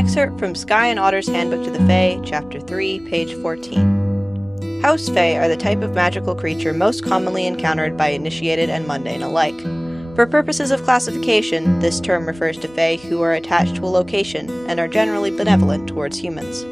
excerpt from Sky and Otter's Handbook to the Fae, Chapter 3, page 14. House Fae are the type of magical creature most commonly encountered by initiated and mundane alike. For purposes of classification, this term refers to Fae who are attached to a location and are generally benevolent towards humans.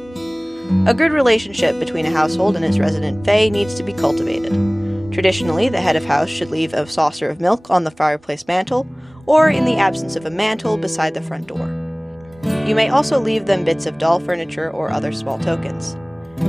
A good relationship between a household and its resident Fae needs to be cultivated. Traditionally, the head of house should leave a saucer of milk on the fireplace mantel, or in the absence of a mantel, beside the front door. You may also leave them bits of doll furniture or other small tokens.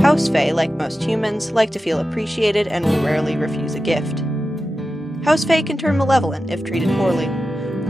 House Fae, like most humans, like to feel appreciated and will rarely refuse a gift. House Fae can turn malevolent if treated poorly.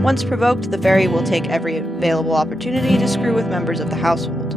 Once provoked, the fairy will take every available opportunity to screw with members of the household.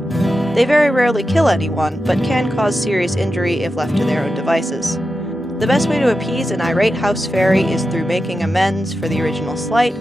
They very rarely kill anyone, but can cause serious injury if left to their own devices. The best way to appease an irate house fairy is through making amends for the original slight,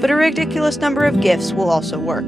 but a ridiculous number of gifts will also work.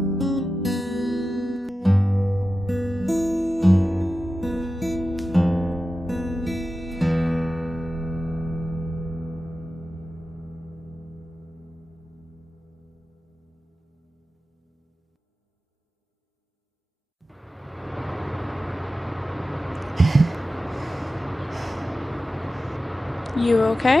You okay?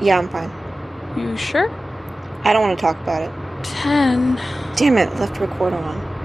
Yeah, I'm fine. You sure? I don't want to talk about it. Ten. Damn it, left recorder on.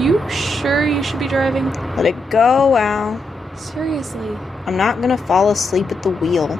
You sure you should be driving? Let it go, Al. Seriously. I'm not gonna fall asleep at the wheel.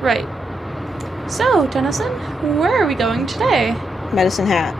Right. So, Tennyson, where are we going today? Medicine Hat.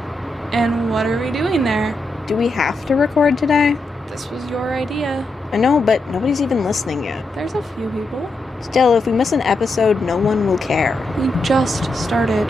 And what are we doing there? Do we have to record today? This was your idea. I know, but nobody's even listening yet. There's a few people. Still, if we miss an episode, no one will care. We just started.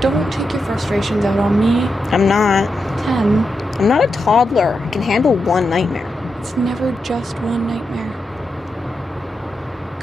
Don't take your frustrations out on me. I'm not. Ten. I'm not a toddler. I can handle one nightmare. It's never just one nightmare.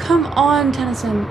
Come on, Tennyson.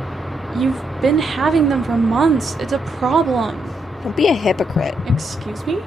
You've been having them for months. It's a problem. Don't be a hypocrite. Excuse me?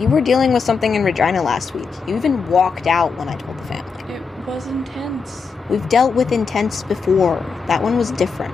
You were dealing with something in Regina last week. You even walked out when I told the family. It was intense. We've dealt with intense before. That one was different.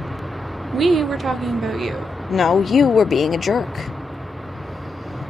We were talking about you. No, you were being a jerk.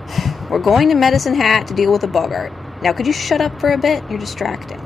We're going to Medicine Hat to deal with a boggart. Now, could you shut up for a bit? You're distracting.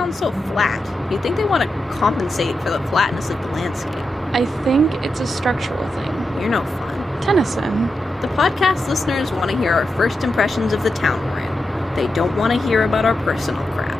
Towns so flat? You'd think they want to compensate for the flatness of the landscape. I think it's a structural thing. You're no fun. Tennyson. The podcast listeners want to hear our first impressions of the town we're in. They don't want to hear about our personal crap.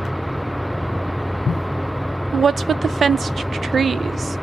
What's with the fenced tr- trees?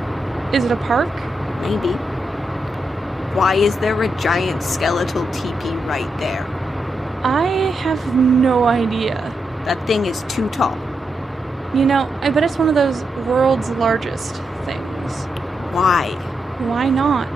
Is it a park? Maybe. Why is there a giant skeletal teepee right there? I have no idea. That thing is too tall. You know, I bet it's one of those world's largest things. Why? Why not?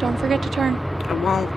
Don't forget to turn. I won't.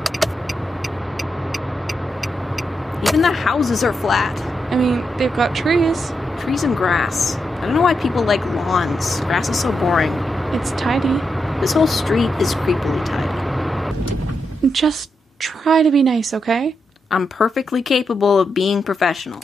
Even the houses are flat. I mean, they've got trees. Trees and grass. I don't know why people like lawns. Grass is so boring. It's tidy. This whole street is creepily tidy. Just try to be nice, okay? I'm perfectly capable of being professional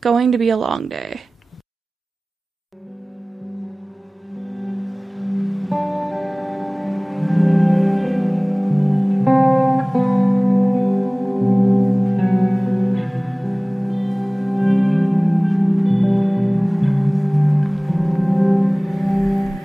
going to be a long day.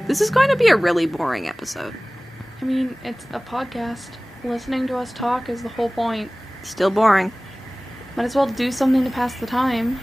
This is going to be a really boring episode. I mean, it's a podcast. Listening to us talk is the whole point. Still boring. Might as well do something to pass the time.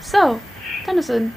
So, Tennyson,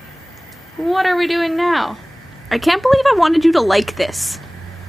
what are we doing now? I can't believe I wanted you to like this.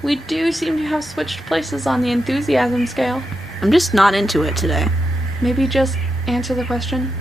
We do seem to have switched places on the enthusiasm scale. I'm just not into it today. Maybe just answer the question.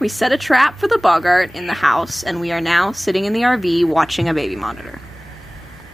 We set a trap for the Boggart in the house, and we are now sitting in the RV watching a baby monitor.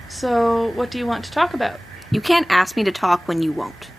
So, what do you want to talk about? You can't ask me to talk when you won't.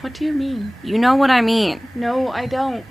What do you mean? You know what I mean. No, I don't.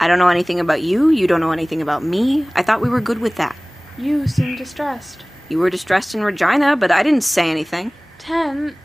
I don't know anything about you, you don't know anything about me. I thought we were good with that. You seem distressed. You were distressed in Regina, but I didn't say anything. Ten.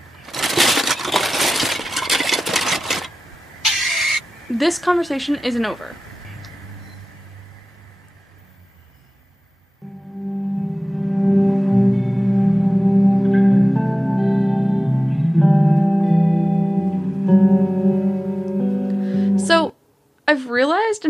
This conversation isn't over.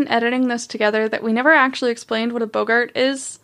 In editing this together that we never actually explained what a Boggart is,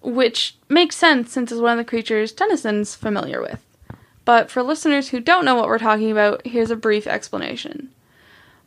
which makes sense since it's one of the creatures Tennyson's familiar with. But for listeners who don't know what we're talking about, here's a brief explanation.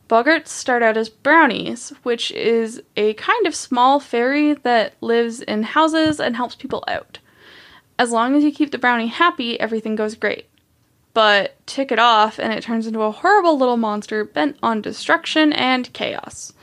Boggarts start out as brownies, which is a kind of small fairy that lives in houses and helps people out. As long as you keep the brownie happy, everything goes great. But tick it off, and it turns into a horrible little monster bent on destruction and chaos.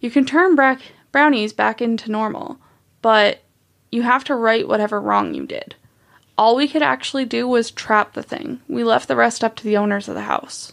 You can turn brownies back into normal, but you have to right whatever wrong you did. All we could actually do was trap the thing. We left the rest up to the owners of the house.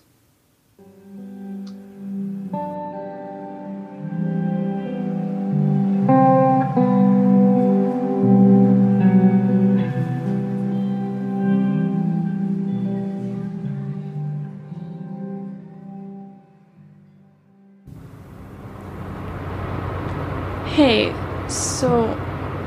So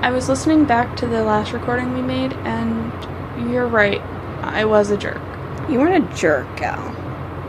I was listening back to the last recording we made, and you're right. I was a jerk. You weren't a jerk, Al.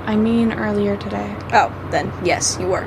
I mean, earlier today. Oh, then yes, you were.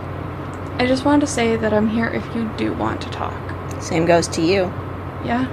I just wanted to say that I'm here if you do want to talk. Same goes to you. Yeah,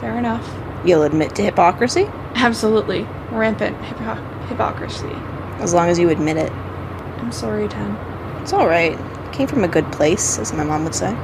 fair enough. You'll admit to hypocrisy? Absolutely. Rampant hypo- hypocrisy. As long as you admit it. I'm sorry, Ten. It's alright. Came from a good place, as my mom would say.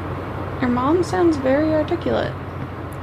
Your mom sounds very articulate.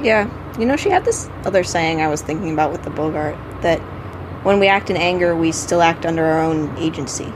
Yeah, you know, she had this other saying I was thinking about with the Boggart that when we act in anger, we still act under our own agency.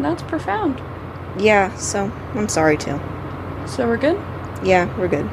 That's profound. Yeah, so I'm sorry too. So we're good? Yeah, we're good.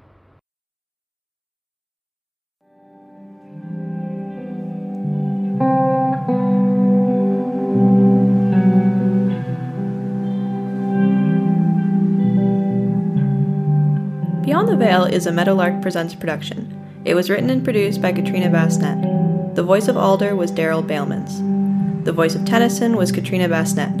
Veil is a Meadowlark Presents production. It was written and produced by Katrina Basnett. The voice of Alder was Darhyl Balemans. The voice of Tennyson was Katrina Basnett.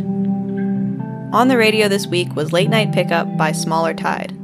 On the radio this week was Late Night Pickup by smallertide.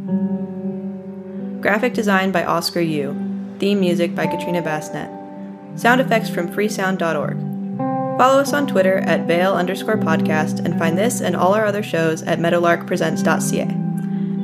Graphic design by Oscar Yu. Theme music by Katrina Basnett. Sound effects from freesound.org. Follow us on Twitter at Veil underscore podcast and find this and all our other shows at meadowlarkpresents.ca.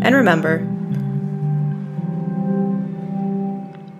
And remember,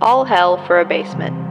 all hell for a basement.